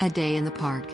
A day in the park.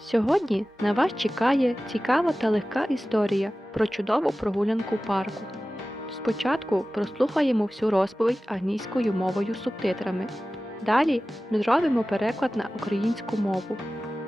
Сьогодні на вас чекає цікава та легка історія про чудову прогулянку парку. Спочатку прослухаємо всю розповідь англійською мовою з субтитрами. Далі ми зробимо переклад на українську мову.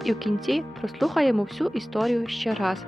І в кінці прослухаємо всю історію ще раз.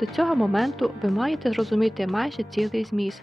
До цього моменту ви маєте зрозуміти майже цілий зміст.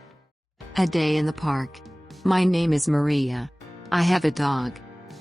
A day in the park. My name is Maria. I have a dog.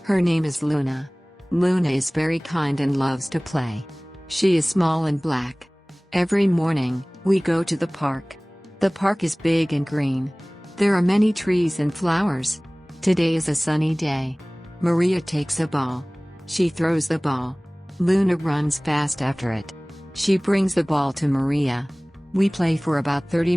Her name is Luna. Luna is very kind and loves to play. She is small and black. Every morning, we go to the park. The park is big and green. There are many trees and flowers. Today is a sunny day. Maria takes a ball. She throws the ball. Luna runs fast after it. She brings the ball to Maria. We play for about 30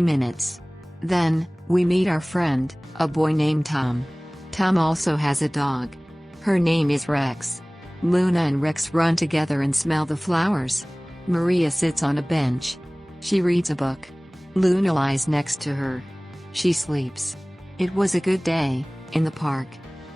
minutes. Then, we meet our friend, a boy named Tom. Tom also has a dog. Her name is Rex. Luna and Rex run together and smell the flowers. Maria sits on a bench. She reads a book. Luna lies next to her. She sleeps. It was a good day, in the park.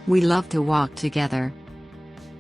We love to walk together.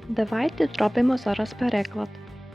Давайте зробимо зараз переклад.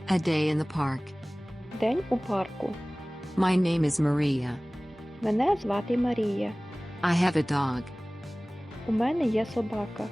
A day in the park. День у парку. My name is Maria. Мене звати Марія. I have a dog. У мене є собака.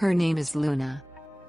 Her name is Luna.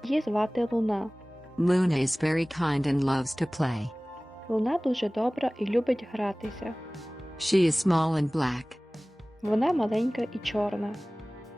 Її звати Луна. Luna is very kind and loves to play. Луна дуже добра і любить гратися. She is small and black. Вона маленька і чорна.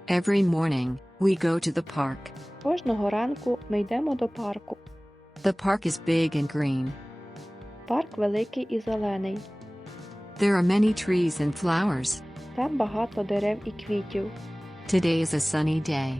Every morning, we go to the park. Кожного ранку ми йдемо до парку. The park is big and green. Парк великий і зелений. There are many trees and flowers. Там багато дерев і квітів. Today is a sunny day.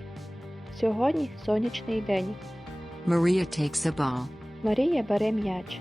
Сьогодні сонячний день. Maria takes a ball. Марія бере м'яч.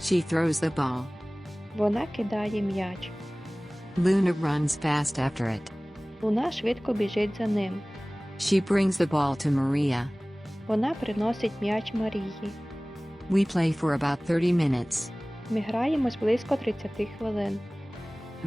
She throws the ball. Вона кидає м'яч. Luna runs fast after it. Луна швидко біжить за ним. She brings the ball to Maria. Вона приносить м'яч Марії. We play for about 30 minutes. Ми граємось близько 30 хвилин.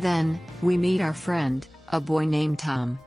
Then, we meet our friend, a boy named Tom.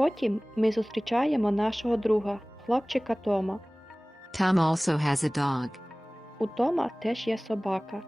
Потім ми зустрічаємо нашого друга, хлопчика Тома. Tom also has a dog. У Тома теж є собака.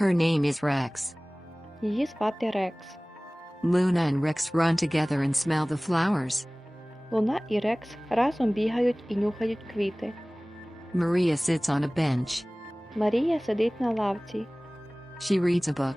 Her name is Rex. Її звати Рекс. Luna and Rex run together and smell the flowers. Луна і Рекс разом бігають і нюхають квіти. Maria sits on a bench. Марія сидить на лавці. She reads a book.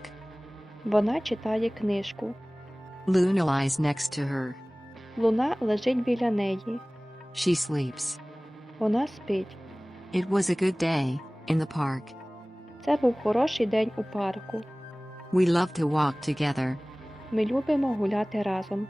Вона читає книжку. Luna lies next to her. Луна лежить біля неї. She sleeps. Вона спить. It was a good day, in the park. Це був хороший день у парку. We love to walk together. Ми любимо гуляти разом.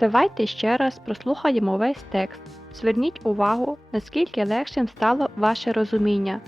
Давайте ще раз прослухаємо весь текст. Зверніть увагу, наскільки легшим стало ваше розуміння.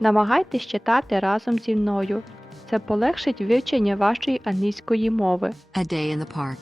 Намагайтесь читати разом зі мною. Це полегшить вивчення вашої англійської мови. A day in the park.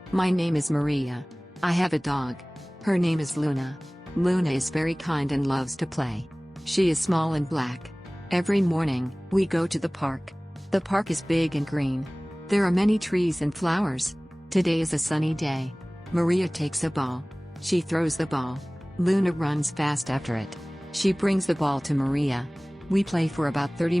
My name is Maria. I have a dog. Her name is Luna. Luna is very kind and loves to play. She is small and black. Every morning, we go to the park. The park is big and green. There are many trees and flowers. Today is a sunny day. Maria takes a ball. She throws the ball. Luna runs fast after it. She brings the ball to Maria. We play for about 30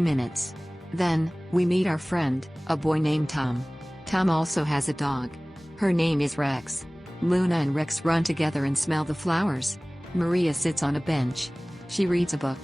minutes. Then, we meet our friend, a boy named Tom. Tom also has a dog. Her name is Rex. Luna and Rex run together and smell the flowers. Maria sits on a bench. She reads a book.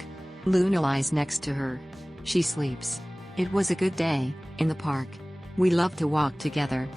Luna lies next to her. She sleeps. It was a good day, in the park. We love to walk together.